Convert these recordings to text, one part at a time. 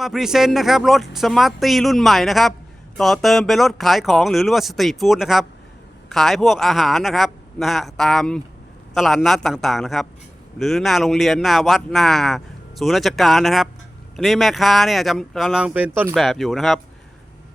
มาพรีเซนต์นะครับรถสมาร์ตตี้รุ่นใหม่นะครับ ต่อเติมเป็นรถขายของหรือเรียกว่าสตรีทฟู้ดนะครับ ขายพวกอาหารนะครับนะฮะตามตลาดนัดต่างๆนะครับ หรือหน้าโรงเรียนหน้าวัดหน้าศูนย์ราชการนะครับ อันนี้แม่ค้าเนี่ยจำกำลังเป็นต้นแบบอยู่นะครับ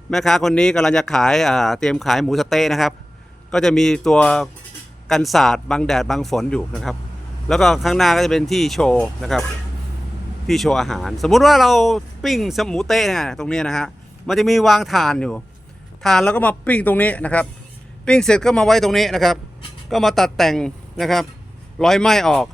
แม่ค้าคนนี้กำลังจะขายเตรียมขายหมูสเต๊ะนะครับ ก็จะมีตัวกันศาสตร์บังแดดบังฝนอยู่นะครับ แล้วก็ข้างหน้าก็จะเป็นที่โชว์นะครับ ที่โชว์อาหาร สมมุติว่าเราปิ้งสมูเต๊ะเนี่ยตรงนี้นะฮะมันจะมีวางถ่านอยู่ถ่านแล้วก็มาปิ้งตรงนี้นะครับ ปิ้งเสร็จก็มาไว้ตรงนี้นะครับ ก็มาตัดแต่งนะครับร้อยไหม้ออก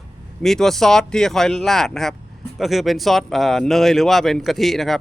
มีตัวซอสที่จะคอยราดนะครับ ก็คือเป็นซอสเอเนยหรือว่าเป็นกะทินะครับ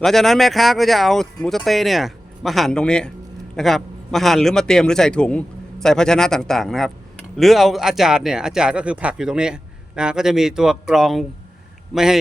หลังจากนั้นแม่ค้าก็จะเอาหมูสเต๊ะเนี่ยมาหั่นตรงนี้นะครับ มาหั่นหรือมาเตรียมหรือใส่ถุงใส่ภาชนะต่างๆนะครับ หรือเอาอาจารย์เนี่ยอาจารย์ก็คือผักอยู่ตรงนี้นะก็จะมีตัวกรอง ไม่ให้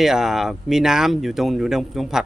มีน้ำอยู่ตรงอยู่ตรงตรงผัก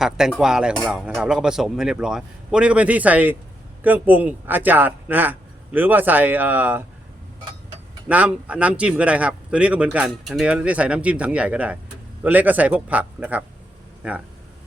ผักแตงกวาอะไรของเรานะครับ แล้วก็ผสมให้เรียบร้อย พวกนี้ก็เป็นที่ใส่เครื่องปรุงอาจารย์นะฮะหรือว่าใส่น้ำน้ำจิ้มก็ได้ครับ ตัวนี้ก็เหมือนกันอันนี้ได้ใส่น้ำจิ้มถังใหญ่ก็ได้ ตัวเล็กก็ใส่พวกผักนะครับนะ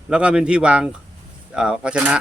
แล้วก็เป็นที่วางภาชนะ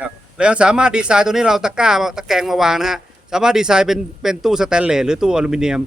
ครับแล้วสามารถดีไซน์ตัวนี้เราตะกร้าตะแกรงมาวางนะฮะสามารถดีไซน์เป็นเป็นตู้สแตนเลสหรือตู้อลูมิเนียม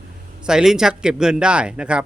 ใส่ลิ้นชักเก็บเงินได้นะครับ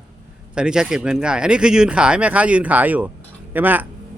ใส่ลิ้นชักเก็บเงินได้อันนี้คือยืนขายแม่ค้ายืนขายอยู่ใช่ไหม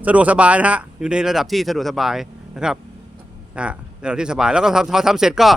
สะดวกสบายนะฮะอยู่ในระดับที่สะดวกสบายนะครับอ่าระดับที่สบายแล้วก็ทำพอทำเสร็จก็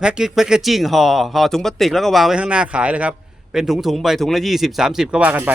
แพ็กกิ้งแพ็กเกจิ้งห่อห่อถุงพลาสติกแล้วก็วางไว้ข้างหน้าขายเลยครับเป็นถุงถุงๆไปถุงละ 20 30 ก็ว่ากันไป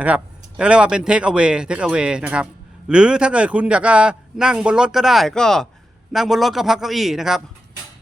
นะครับเรียกว่าเป็นเทคเอา a y เทคเอา a y นะครับหรือถ้าเกิดคุณอยากจะนั่งบนรถก็ได้ ก็นั่งบนรถก็พับเก้าอี้นะครับ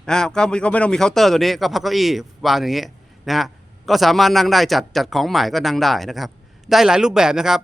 นะฮะก็ก็ไม่ต้องมีเคาน์เตอร์ตัวนี้ก็พับเก้าอี้วางอย่างนี้นะฮะ ก็สามารถนั่งได้จัดจัดของใหม่ก็นั่งได้นะครับ ได้หลายรูปแบบนะครับ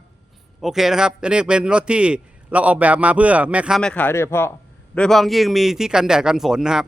โอเคนะครับอันนี้เป็นรถที่เราออกแบบมาเพื่อแม่ค้าแม่ขายโดยเฉพาะ โดยเฉพาะยิ่งมีที่กันแดดกันฝนนะครับ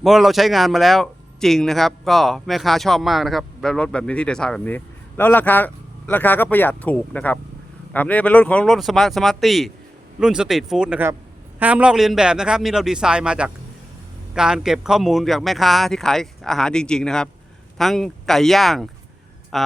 เพราะเราใช้งานมาแล้วจริงนะครับ ก็แม่ค้าชอบมากนะครับแบบรถแบบนี้ที่ดีไซน์แบบนี้ แล้วราคาราคาก็ประหยัดถูกนะครับครับนี่เป็นรุ่นของรถสมาร์ทสมาร์ตตี้รุ่นสตรีทฟู้ดนะครับห้ามลอกเลียนแบบนะครับนี่เราดีไซน์มาจากการเก็บข้อมูลจากแม่ค้าที่ขายอาหารจริง ๆ นะครับ ทั้งไก่ย่าง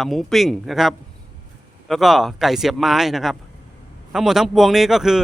หมูปิ้งนะครับ แล้วก็ไก่เสียบไม้นะครับ ทั้งหมดทั้งปวงนี้ก็คือ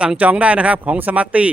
สั่งจองได้นะครับของสมาร์ตตี้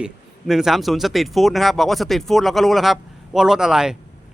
130สตรีทฟู้ดนะครับ บอกว่าสตรีทฟู้ดเราก็รู้แล้วครับ ว่ารถอะไร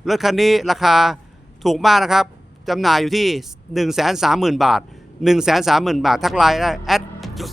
รถคันนี้ราคาถูกมากนะครับจำหน่ายอยู่ที่ 1 3 0 0 0 0 บาท 1 3 0 0 0 0 บาท ทักไลน์ได้แอด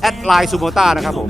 แอดไลน์ซูโมต้านะครับผม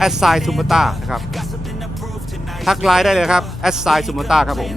แอดไซน์ซูโมต้านะครับ ทักไลน์ได้เลยครับแอดไซน์ซูโมต้าครับผม